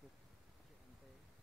cục chuyện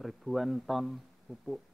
ribuan ton pupuk